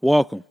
Welcome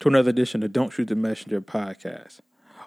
to another edition of Don't Shoot the Messenger podcast.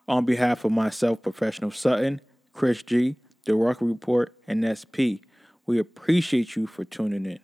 On behalf of myself, Professional Sutton, Chris G, The Rock Report, and SP, we appreciate you for tuning in.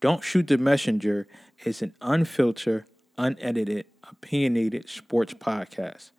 Don't Shoot the Messenger is an unfiltered, unedited, opinionated sports podcast.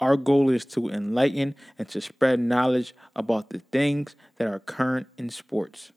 Our goal is to enlighten and to spread knowledge about the things that are current in sports.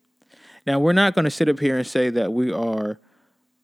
Now, we're not going to sit up here and say that we are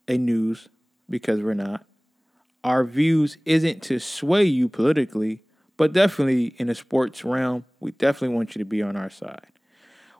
a news because we're not. Our views isn't to sway you politically, but definitely in the sports realm, we definitely want you to be on our side.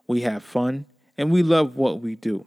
We have fun and we love what we do.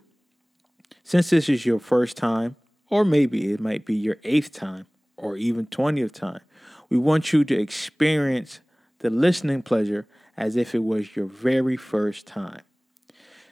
Since this is your first time, or maybe it might be your eighth time, or even 20th time, we want you to experience the listening pleasure as if it was your very first time.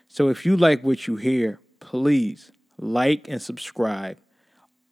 So if you like what you hear, please like and subscribe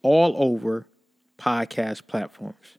all over podcast platforms.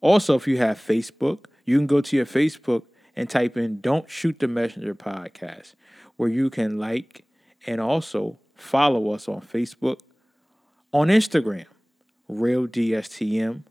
Also, if you have Facebook, you can go to your Facebook and type in Don't Shoot the Messenger podcast, where you can like and also follow us on Facebook, on Instagram, Real DSTM,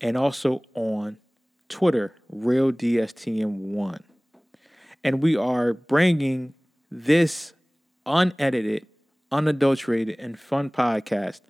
and also on Twitter, Real DSTM1. And we are bringing this unedited, unadulterated, and fun podcast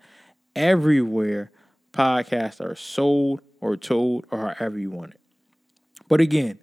everywhere podcasts are sold or told or however you want it. But again,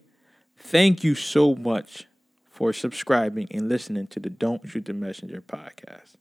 thank you so much for subscribing and listening to the Don't Shoot the Messenger podcast.